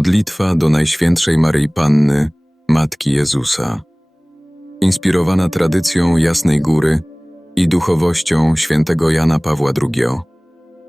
Modlitwa do Najświętszej Maryi Panny, Matki Jezusa. Inspirowana tradycją Jasnej Góry i duchowością świętego Jana Pawła II.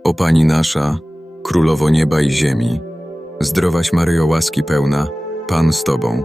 O Pani nasza, Królowo Nieba i Ziemi, zdrowaś Maryjo łaski pełna, Pan z Tobą.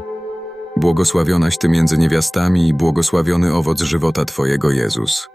Błogosławionaś Ty między niewiastami i błogosławiony owoc żywota Twojego Jezus.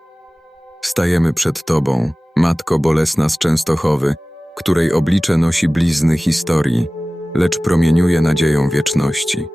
Stajemy przed Tobą, Matko bolesna z Częstochowy, której oblicze nosi blizny historii, lecz promieniuje nadzieją wieczności.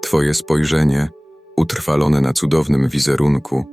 Twoje spojrzenie, utrwalone na cudownym wizerunku,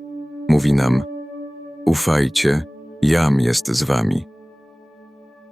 mówi nam: Ufajcie, jam jest z Wami.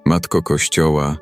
Matko Kościoła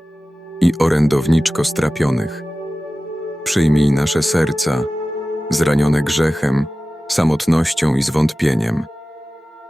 i orędowniczko strapionych, przyjmij nasze serca, zranione grzechem, samotnością i zwątpieniem.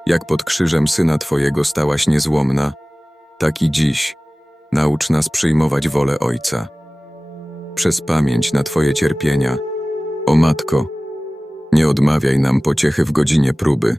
Jak pod krzyżem Syna Twojego stałaś niezłomna, tak i dziś naucz nas przyjmować wolę Ojca. Przez pamięć na Twoje cierpienia, o Matko, nie odmawiaj nam pociechy w godzinie próby.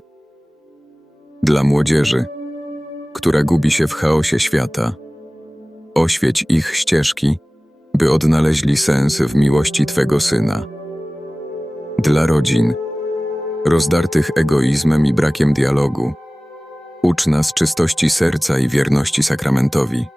Dla młodzieży, która gubi się w chaosie świata, oświeć ich ścieżki, by odnaleźli sens w miłości Twego Syna. Dla rodzin, rozdartych egoizmem i brakiem dialogu, ucz nas czystości serca i wierności sakramentowi.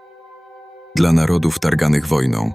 Dla narodów targanych wojną,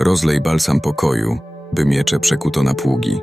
rozlej balsam pokoju, by miecze przekuto na pługi.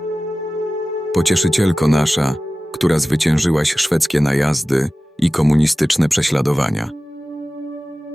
Pocieszycielko nasza, która zwyciężyłaś szwedzkie najazdy i komunistyczne prześladowania.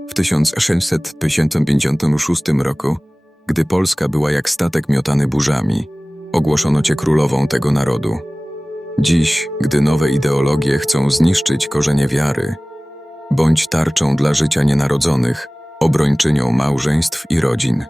W 1656 roku, gdy Polska była jak statek miotany burzami, ogłoszono Cię królową tego narodu. Dziś, gdy nowe ideologie chcą zniszczyć korzenie wiary, bądź tarczą dla życia nienarodzonych, obrończynią małżeństw i rodzin.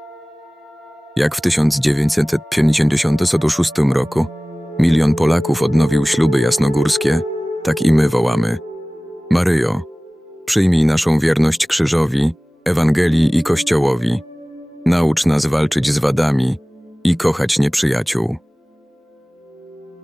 Jak w 1956 roku milion Polaków odnowił śluby jasnogórskie, tak i my wołamy: Maryjo, przyjmij naszą wierność krzyżowi, Ewangelii i Kościołowi. Naucz nas walczyć z wadami i kochać nieprzyjaciół.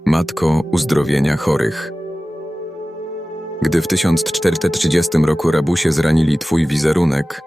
Matko uzdrowienia chorych. Gdy w 1430 roku rabusie zranili Twój wizerunek,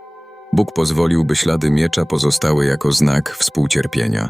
Bóg pozwolił, by ślady miecza pozostały jako znak współcierpienia.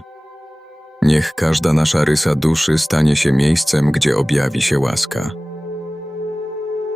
Niech każda nasza rysa duszy stanie się miejscem, gdzie objawi się łaska.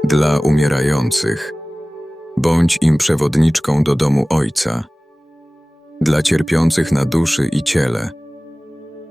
Dla umierających, bądź im przewodniczką do domu Ojca. Dla cierpiących na duszy i ciele,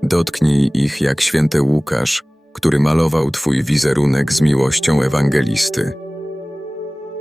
dotknij ich jak święty Łukasz, który malował Twój wizerunek z miłością ewangelisty.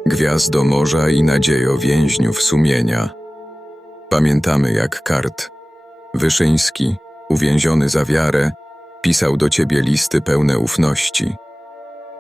Gwiazdo morza i nadziejo więźniów sumienia. Pamiętamy jak kart. Wyszyński, uwięziony za wiarę, pisał do Ciebie listy pełne ufności.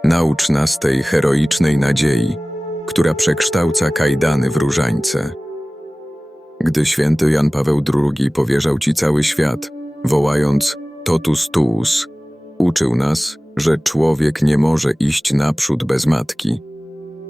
Naucz nas tej heroicznej nadziei, która przekształca kajdany w różańce. Gdy święty Jan Paweł II powierzał Ci cały świat, wołając totus tuus, uczył nas, że człowiek nie może iść naprzód bez matki.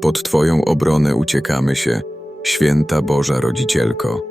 Pod Twoją obronę uciekamy się, święta Boża Rodzicielko.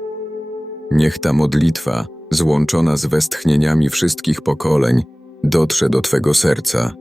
Niech ta modlitwa, złączona z westchnieniami wszystkich pokoleń, dotrze do Twego serca.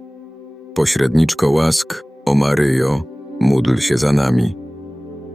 Pośredniczko łask, o Maryjo, módl się za nami.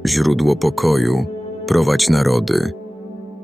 Źródło pokoju, prowadź narody.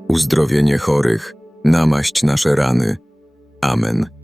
Uzdrowienie chorych, namaść nasze rany. Amen.